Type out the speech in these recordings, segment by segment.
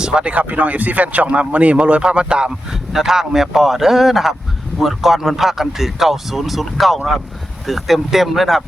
สวัสดีครับพี่น้องเอฟซีแฟนช่องนะครับวันนี้มาลอยภาพมาตามแนวทางแม่ปอเด้อนะครับเมื่อก่อนมันพากันถือเก้าศูนย์ศูนย์เก้านะครับถือเต็มเต็มเลยนะครับ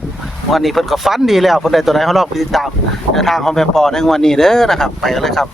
วันนี้เพิ่นก็ฟันดีแล้วเพิ่นได้ตัวไหนเขาลองไปติดตามแนวทางของแม่ปอในวันนี้เด้อนะครับ ไปกันเลยครับ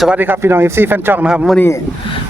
สวัสดีครับพี่น้องเอฟซีแฟนช่องนะครับวันนี้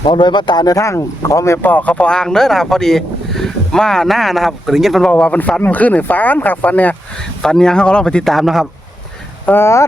มาลอยมาตามแนวทางของแม่ปอเขาพออ้างเด้อนะครับพอดีมาหน้านะครับก็ได้ยินเพิ่นบอกว่าเพิ่นฝันมันขึ้นนี่ฝันครับฝันเนี่ยฝันเนี่ยเขาก็ลองไปติดตามนะครับเออ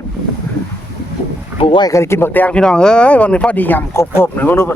ปลูกไว้ก็ได้กินบักแตงพี่น้องเอ้ยวันนี้พอดียำครบๆหนึ่งวันนู้น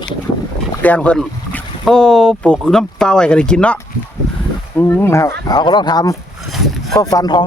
แตงเพิ่นโอ้ปลูกน้ำปลาไว้ก็ได้กินเนาะอืมครับเอาก็ต้องทำก็ฟันท้อง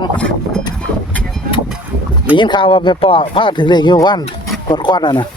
ได้ยินข่าวว่าแม่ปอพาถึงเลขอยู่วันกดก้อนอะนะ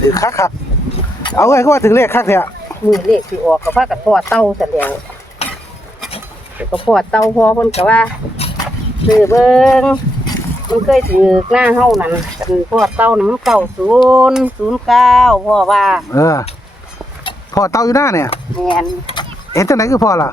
ถือคักคักเอาไว้ก็ว่าถึงเลขคักเถอะมือเลขสิออกก็พากับพ่อเต้าซะแล้วก็พ่อเต้าพ่อเพิ่นก็ว่าซื้อเบิ่ง มันเคยถือหน้าเฮานั่นเป็นพ่อเต้านั่นมันเก้าศูนย์ศูนย์เก้าพ่อว่าเออพ่อเต้าอยู่หน้าเนี่ยแม่นเห็นจังไหนคือพ่อล่ะ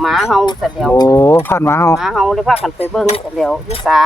หมาเฮาซะแล้วโอ้พันหมาเฮาหมาเฮาเลยพากันไปเบิ่งซะแล้วอยู่สา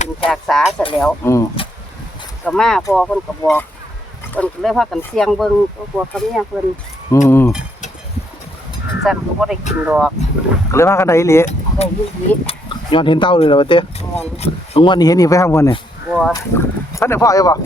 กินจากสาซะแล้วอืมก็มาพ่อเพิ่นก็บอกเพิ่นก็เลยพากันเสี่ยงเบิ่งพวกกับเมียเพิ่นอืมอืมสั่นก็บ่ได้กินดอกก็เลยพากันได้อีหลีได้ยี่สิบ ย้อนเห็นเต้าเลยเหรอวะเต้แม่นงวดนี้เห็นอีกไปทำวันเนี่ยบัวท่านได้พ่ออยู่ป่ะ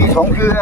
มีสองเกลือ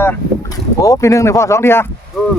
โอ้ปีหนึ่งได้พ่อสองเทียเออ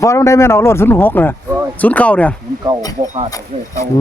พ่อต้องได้แม่นเอารถศูนย์หกเนี่ยศูนย์เก้าเนี่ยมันเก่าบ่ขาดแต่เลยเก่าอื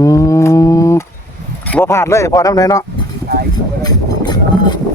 มบ่พลาดเลยพ่อทำได้เนาะตายก็ได้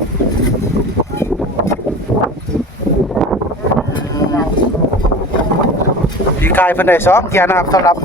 ปีกายเพิ่นได้สองเทียนะครับสำหรับ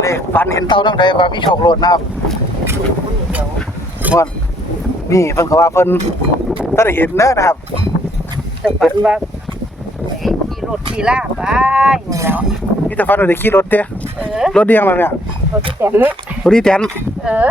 เลขฝันเห็นเต้าตั้งใดว่ามีโชคโลดนะครับ ม่วนนี่เพิ่นก็ว่าเพิ่นถ้าได้เห็นเด้อนะครับแต่ฝันว่าขี่รถขี่ลาไปนี่แหล้วมีแต่ฝันว่าได้ขี่รถเต้เออรถเดียงมาเนี่ยรถที่แต่นี่รถดีแตนเออ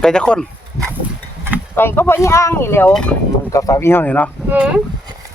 ไปจักคนไปก็พ่ย่างนี่แหล้วกับสามีเฮานี่เนาะอืม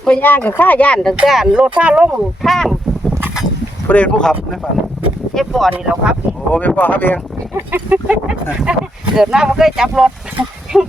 พ่ย่างกับข้าย่านตั้งแต่รถท่าลงทางผู้ใดเป็นผู้ขับในฝันเจ็บปอดนี่แหล้วครับ โอ้เป็นพ่อครับเอง เกิดมาบ่เคยจับรถ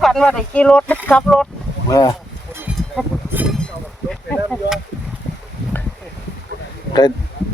ฝันว่าได้ขี่รถขับรถเออก็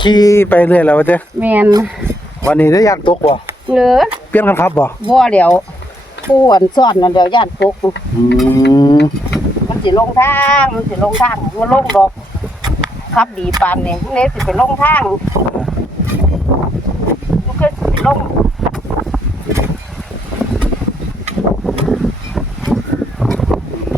ขี่ไปเรื่อยแล้วว่าเต้แม่นวันนี้ได้ยานตกบ่เหลือเปลี่ยนกันครับบ่บ่เดี๋ยวผู้อันซ่อนนั่นเดี๋ยวย่านตกอืมมันสิลงทางมันสิลงทางมันลงดอกขับดีปานนี่มันเลยสิไปลงทางมันก็สิไปลง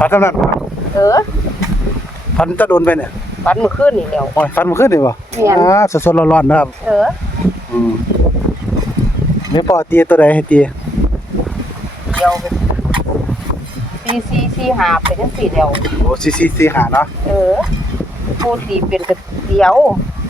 ฟันทำนั้นบ่เออฟันจะโดนไปเนี่ยปันเมื่อคืนนี่แหล้วโอ้ยฟันมันขึ้นนี่บ่เมียน อ่าสดๆร้อนๆนะครับเอออืมไม่พอตีตัวใดให้ตีเดียวไปซีซีซีหาเป็นจังสี่เดียว โอ้ซีซีซีหาเนาะเออพูดตีเป็นกระเดียว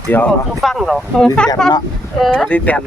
เดี๋ยวเอาเนาะสู้ฟังหรอกรถดีแตนเนาะเออรถดีแตน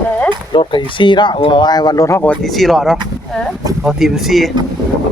เออ รถก็อยู่ซี่เนาะโอ้ไอ้วันรถเฮาก็ว่าตีซี่รอดเนาะเออเอาตีเป็นซี่ยิ่ง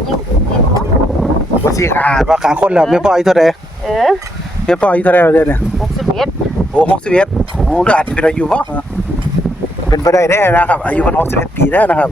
ยิ่ง บ่ซี่หาว่ากลางคนแล้วไม่พออีกเท่าใดเออไม่พออีกเท่าใดแล้วเดี๋ยวเนี่ยหกสิบเอ็ดโอ้61โอ้หรืออาจจะเป็นอายุบ่เป็นไปได้แน่นะครับ อายุเพิ่น61ปีแล้วนะครับ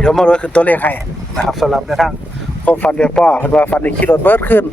เดี๋ยวมาเลยขึ้นตัวเลขให้นะครับสำหรับในทางความฝันแบบป้อเพิ่นว่าฝันในขี่รถเบิดขึ้น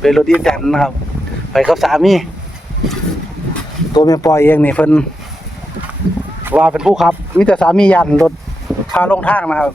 เป็นรถดีแตนนะครับ ไปกับสามีตัวแม่ปอยเองนี่เพิ่นว่าเป็นผู้ขับมีแต่สามียันรถ พาลงทางนะครับ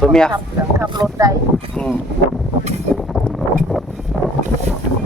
ตัวเมียขับขับรถได้อืม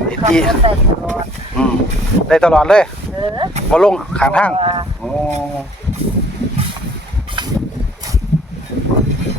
ไอ้ขับที่รถได้ตลอดอืมได้ตลอดเลยเออมาลงข้างทางโอ้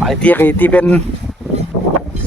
ไอ้ที่ไอ้ที่เป็น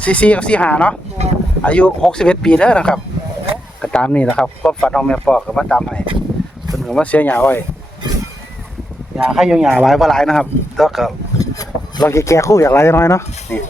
ซีซีกับซีหาเนาะแม่นอายุ61ปีแล้วนะครับ ก็ตามนี่แหละครับความฝันของแม่ปอก็มาตามให้เพิ่นก็มาเสียหญ้าไว้หญ้าใครอยู่หญ้าไว้บ่หลายนะครับแต่ก็ เราแก่ๆคู่อย่างไรน้อยเนาะนี่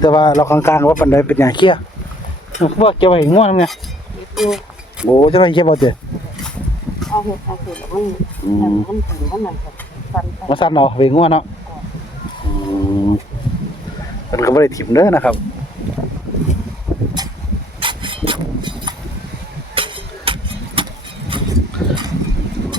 แต่ว่าเรากลางๆว่าปานใดเป็นหญ้าเขี้ยว่าเก็บไว้ให้ง่วงเนี่ยดูโอ้จะได้เก็บบ่เด้เอาเห็ดเอาเห็ดแล้วมันอืมมันถึงมันนั่นก็สั่นไปมาสั่นเอาไว้ง่วงเนาะอืมมันก็บ่ได้ถิ่มเด้อนะครับ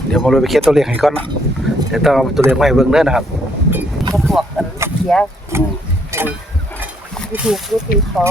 เดี๋ยวมาเลยไปเคียตัวเลขให้ก่อนนะ เดี๋ยวต้องเอาตัวเลขมาให้เบิ่งเด้อนะครับก็พวกกันเสียยูทูบยูทูบเขา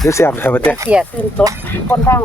คือเสียบใช่ป่ะเต้เสียตื่นตดคนทาง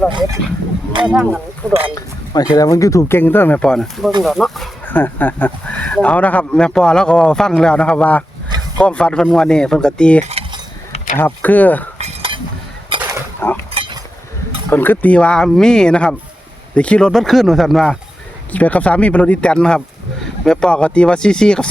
หลอดเอ็ดคนทางนั้นผู้ดอนไม่ใช่แล้วมัน YouTube เก่งตัวแม่ปอนะเบิ่งดอกเนาะเอานะครับแม่ปอแล้วก็ฟังแล้วนะครับว่าความฝันเพิ่นวันนี้เพิ่นก็ตีนะครับ คือเอาเพิ่นคือตีว่ามีนะครับได้ขี่รถเบัดขึ้นว่าซั่นว่าขี่ไปกับสามีเป็นรถอีแตนนะครับ แม่ปอก็ตีว่า44กับ45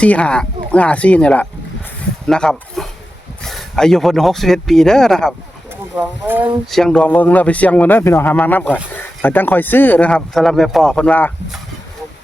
54นี่แหละนะครับ อายุเพิ่น61ปีเด้อนะครับลองเบิ่งเสียงดวงเบิ่งแล้วไปเสียงเบิ่งเด้อพี่น้องหามากนํก่อนก็จังค่อยซื้อนะครับสำหรับแม่ปอเพิ่นว่า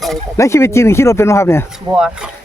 ไปกันในชีวิตจริงนี่ขี่รถเป็นบ่ครับเนี่ยบัว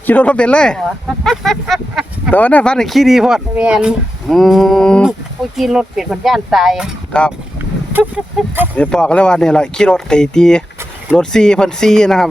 ขี่รถบ่เป็นเลยบัวแต่ว่าในฝันนี่ขี่ดีโพอดแม่นอืมผู้ขี่รถเป็นพันย่านตายครับเดี๋ยวปอกเลยว่าเนี่ยล่ะขี่รถไตีตีรถซีเพิ่นซีนะครับ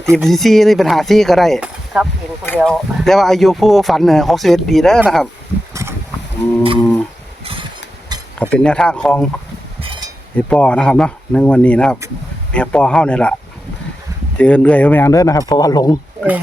ปฏิเป็นซีนี่เป็นหาซีก็ได้ ครับเห็นคนเดียว แต่ว่าอายุผู้ฝันเนี่ย61ปีเด้อนะครับ อืมก็เป็นแนวทางของไอ้ปอนะครับเนาะในวันนี้นะครับแม่ปอเฮาเนี่ยล่ะเจอเอื่อยบ่แม่นเด้อนะครับ เพราะว่าหลง เออ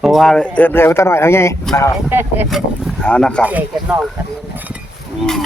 เพราะว่าเอื่อยไปตะหน่อยเท่าไงนะครับเอานะครับ ใหญ่กันน้องกันนี่แหละอืม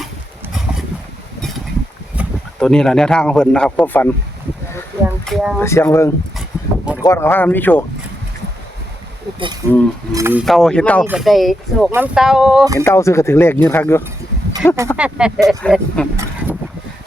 ตัวนี้แหละแนวทางของเพิ่นนะครับก็ฝันเสียงเสียงเสียงเบิ่งหมด ก้อนกับพากันมีโชคอืมอืมเต่าเห็นเต่าไม่ก็ได้โศกน้ำเต้าเห็นเต่าซื้อกระถึงเลขยืนคักอยู่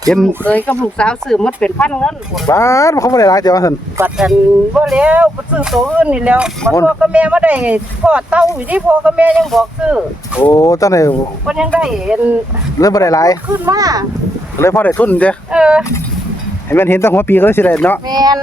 เห็นเคยกับลูกสาวซื้อหมันเป็นพันเงินพุ่นบ้านเขาบ่ได้หลายแต่ว่าซั่นบัดอันบ่แล้วบ่ซื้อตัวอื่นนี่แล้วบัดมันพ่อกับแม่มาได้พ่อเต้าอยู่ที่พ่อกับแม่ยังบอกซื้อโอ้ตอนนี้เพิ่นยังได้เห็นเริ่มบ่ได้หลายขึ้นมาเลยพอได้ทุนเด้อเออให้มันเห็นตั้งหัวปีก็เลยสิได้เนาะแม่น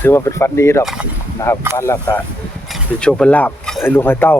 ถือว่าเป็นฝันดีดอกนะครับฝันแล้วก็เป็นโชคเป็นลาภไอ้ลูกไอ้เต้า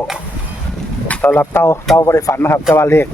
สำหรับเต้าเต้าบ่ได้ฝันนะครับแต่ว่าเลข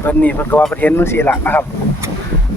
เพิ่นนี่เพิ่นก็ว่าเพิ่นเห็นจังซี่ล่ะนะครับ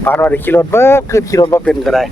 ปานว่าได้ขี่รถเบิดขึ้นขี่รถบ่เป็นก็ได้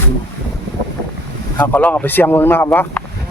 อืมเอาก็ลองเอาไปเสี่ยงเบิ่งนะครับเนาะ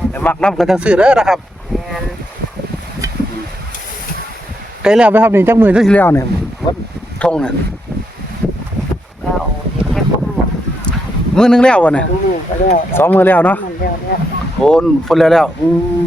แต่มักนํกันทั้งซื้อเด้อนะครับแม่นใกล้แล้วไหมครับนี่จักมื้อจักสิแล้วเนี่ยวันทงเนี่ย ก็เอาเด็กแค่พวกมัน มื้อหนึงแล้วบ่เนี่ย มือก็แล้วสองมื้อแล้วเนาะมันแล้วแล้วโอนพุ่นแล้วแล้วอืม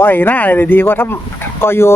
อ้อยหน้าได้ดีกว่าทำก็อยู่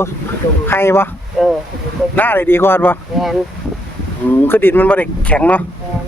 ให้บ่เออหน้าได้ดีกว่าบ่แม่นอืมคือดินมันบ่ได้แข็งเนาะ แม่น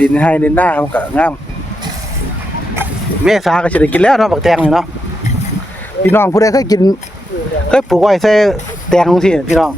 ดินให้ดินหน้ามันก็งาม เมษาก็สิได้กินแล้วเนาะบักแตงนี่เนาะ พี่น้องผู้ใดเคยกิน อยู่แล้วเคยปลูกไว้ใส่แตงจังซี่พี่น้อง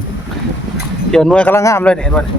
เดี๋ยวหน่วยกำลังงามเลยนี่เห็นบ่นี่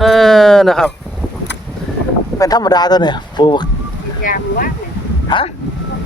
เออนะครับ เป็นธรรมดาตัวนี้ปลูกยามว่าเนี่ยฮะ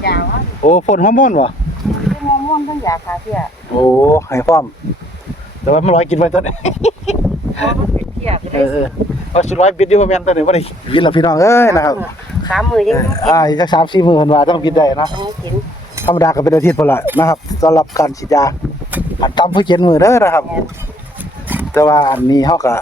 ยาว่าโอ้พ่นฮอร์โมนบ่ที่มอม่วนทั้งยาคาเทียโอ้ให้พร้อม แต่ว่ามันร้อยกินไว้ตัวนี้เพราะมันเป็นเทียก็เอได้อเออเอาชุดร้อยบิดอยู่บ่แม่นตัวนี้บ่ได้บิดแล้วพี่น้องเอ้ยนะครับขามือยังอ่าอีกสัก3-4มื้อเพิ่นว่าต้องบิดได้เนาะต้องกินธรรมดาก็เป็นอาทิตย์พุ่นละนะครับสำหรับการฉีดยาอันต่ำผู้เขียนมือเด้อนะครับ แต่ว่าอันนี้เฮาก็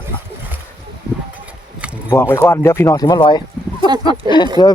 บอกไว้ก่อนเดี๋ยวพี่น้องสิมาลอยคือ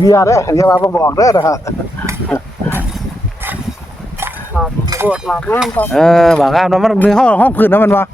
เบียร์เด้ออย่าว่าบ่บอกเด้อนะครับมาโบดมางามพอเออบอกงามเนาะมันในห้องห้องพื้นเนาะมันว่า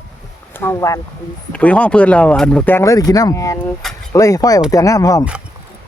เฮาหวานคุยปุ๋ยห้องพื้นแล้วอันบักแตงเลยได้กินน้แมนำเลยพ่อยบักแตงงามพร้อม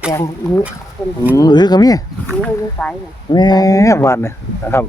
แดงอื้อคนอืมเออก็มีนี้ให้นิสัยเนี่ยแหม่หวานเนี่ยนะครับ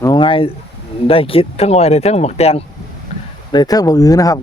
เอาไงได้คิดทั้งอ้อยได้ทั้งบักแตงได้ทั้งบักอือนะครับ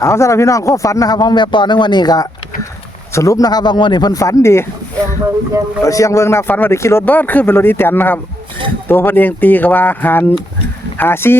เอาสำหรับพี่น้องข้อฝันนะครับของแม่ปอในวันนี้ก็สรุปนะครับบางวันนี้เพิ่นฝันดีเสียงเบิ่งเสียงเบิ่เอางเสียงเบิ่งนะฝันว่าได้ขี่รถเบิดขึ้นเป็นรถอีแตนนะครับ ตัวเพิ่นเองตีก็ว่าหารหาซี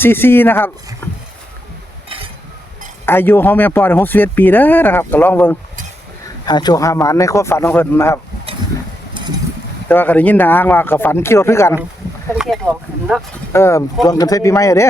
ซีซีนะครับ อายุของแม่ปอนี่61ปีเด้อนะครับก็ลองเบิ่งหาโชคหาหมานในความฝันของเพิ่นนะครับ แต่ว่าก็ได้ยินนางอ้างว่าก็ฝันขี่รถคือกันเพิ่นเทียบของขึ้นเนาะเออดวงกันใช้ปีใหม่อะเด้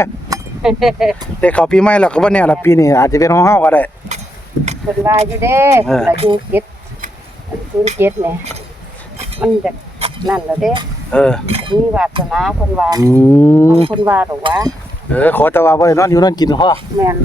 แต่เขาปีใหม่แล้วก็บ่แน่ละปีนี้อาจจะเป็นของเฮาก็ได้เพิ่นว่าอยู่เด้เอออายุเจ็ดอายุเจ็ดเนี่ยมันจะนั่นแล้วเด้เออมีวาสนาเพิ่นว่าอืมเพิ่นว่าดอกว่าเออขอแต่ว่าบ่ได้นอนอยู่นอนกินพอแม่น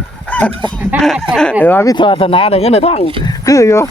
เออว่าวิทยาศาสนาได้เงินได้ทั้งคืออยู่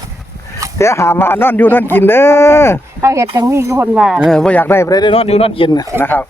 แต่หามานอนอยู่นอนกินเด้อเฮาเฮ็ดจังมีคือเพิ่นว่าเออบ่อยากได้บ่ได้ได้นอนอยู่นอนกินนะครับ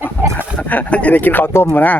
จะได้กินข้าวต้มมานะ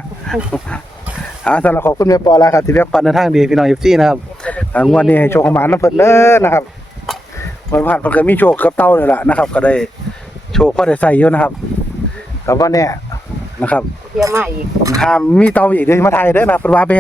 อ่าสำหรับขอบคุณแม่ปอแล้วครับที่แบ่งปันในทางดีพี่น้อง FC นะครับอ่างวดนี้ให้โชคประมาณน้ำเพิ่นเด้อนะครับวันผ่านมันก็มีโชคกับเต้าเลยล่ะนะครับ ก็ได้โชคพอได้ใส่อยู่นะครับกับว่าเนี่ยนะครับเทียมาอีกหามมีเตาอีกเดี๋ยวสิมาไทยเด้อนะครับเพิ่นว่าไป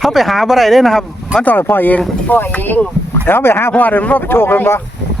เขาไปหาบ่ได้เด้อนะครับมันต้องให้พ่อเองพ่อเองแล้วเขาไปหาพ่อเด้อมันบ่ไปโชคกันบ่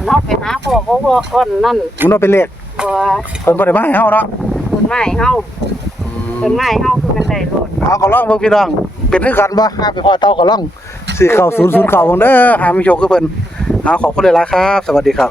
เนาะไปหาพ่อเพราะว่าอ้นนั่นมันบ่เป็นเลขว่าเพิ่นบ่ได้มาให้เฮาเนาะต้นไม้เฮา ต้นไม้เฮาคือมันได้รถเอาก็ลองเบิ่งพี่น้อง เป็นคือกันบ่หาไปพ่อเต้าก็ลองสื่อเข้า009เบิ่งเด้อหามีโชคคือเพิ่นเอาขอบคุณหลายๆครับ สวัสดีครับ